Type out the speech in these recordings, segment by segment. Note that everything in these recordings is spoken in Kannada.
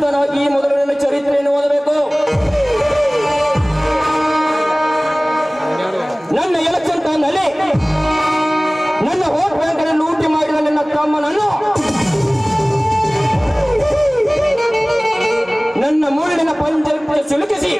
ಮಹಾತ್ಮನಾಗಿ ಈ ನನ್ನ ಚರಿತ್ರೆಯನ್ನು ಓದಬೇಕು. ನನ್ನ ಎಲೆಕ್ಷನ್ ಟೈಮ್ ನನ್ನ ವೋಟ್ ಬ್ಯಾಂಕ್ ಅನ್ನು ಲೂಟಿ ಮಾಡಿದ ನನ್ನ ತಮ್ಮನನ್ನು ನನ್ನ ಮೂರಡಿನ ಪಂಜಕ್ಕೆ ಸಿಲುಕಿಸಿ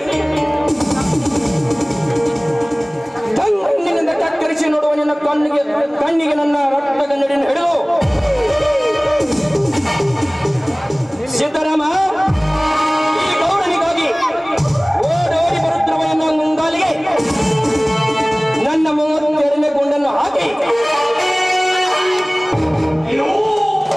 ಕಣ್ಣಿನಿಂದ ಕತ್ತರಿಸಿ ನೋಡುವ ನಿನ್ನ ಕಣ್ಣಿಗೆ ಕಣ್ಣಿಗೆ ನನ್ನ ರಕ್ತದ ನಡಿನ ಹಿಡಿದು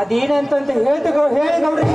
ಅದೇನಂತಂತ ಹೇಳ್ತು ಹೇಳಿ ಗೌಡ್ರಿ.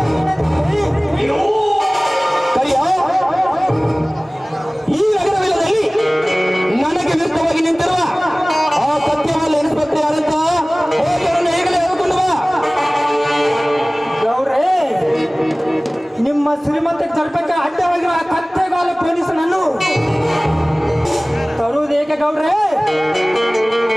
ಈ ನನಗೆ ವಿರುದ್ಧವಾಗಿ ನಿಂತಿರುವ ಆ ಸತ್ಯವಲ್ಲ ನಿಮ್ಮ ಶ್ರೀಮಂತಕ್ಕೆ ಅಡ್ಡವಾಗಿರುವ ಆ ಕತ್ತೆಗಾಲ ಪೊಲೀಸನನ್ನು ತರುವುದೇಕೆ ಗೌಡ್ರೆ?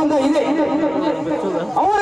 ಸಂಬಂಧ ಇದೆ ಅವರ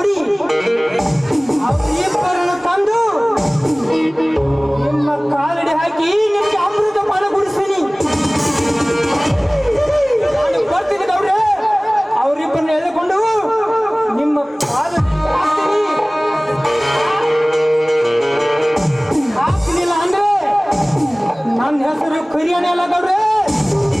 ನನ್ನ ಹೆಸರು ಕರಿಯಾನೆ ಅಲ್ಲ ಗೌಡ್ರೆ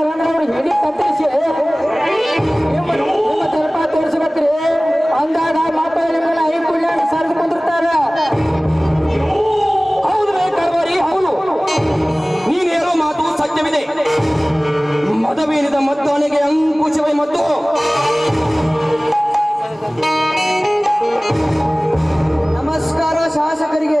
ನಮಸ್ಕಾರ ಶಾಸಕರಿಗೆ.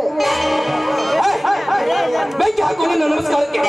ಬೆಂಕಿ ಹಾಕು ನಿನ್ನ ನಮಸ್ಕಾರಕ್ಕೆ.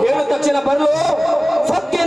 ಹೇಳಿದ ತಕ್ಷಣ ಬರಲು ಸತ್ಯ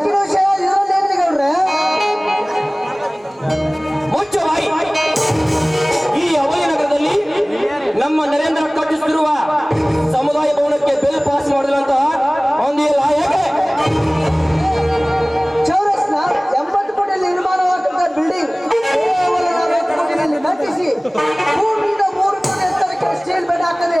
ಭೂಮಿಯಿಂದ ಮೂರು ಕೋಟಿ ಎತ್ತರಕ್ಕೆ ಸ್ಟೀಲ್ ಬೆಡ್ ಹಾಕದೆ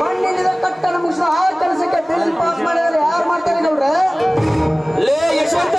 ಮಣ್ಣಿನಿಂದ ಕಟ್ಟಡ ಮುಗಿಸಿದ ಆ ಕೆಲಸಕ್ಕೆ ಬಿಲ್ ಪಾಸ್ ಮಾಡಿದರೆ ಯಾರು ಮಾಡ್ತಾರೆ ಗೌಡ್ರೆ? ಲೇ ಯಶವಂತ!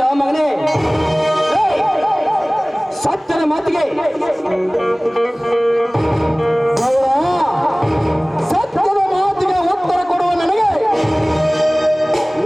ಯಾವ ಮಗನೇ? ಸತ್ತನ ಮಾತಿಗೆ. ಸತ್ತನ ಮಾತಿಗೆ ಉತ್ತರ ಕೊಡುವ ನನಗೆ?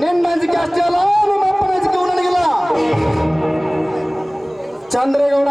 ನಿನ್ನ ಅಂಜಿಕೆ ಅಷ್ಟೇ ಅಲ್ಲ, ನಿಮ್ಮ ಅಪ್ಪನ ಅಂಜಿಕೆ ಚಂದ್ರೇಗೌಡ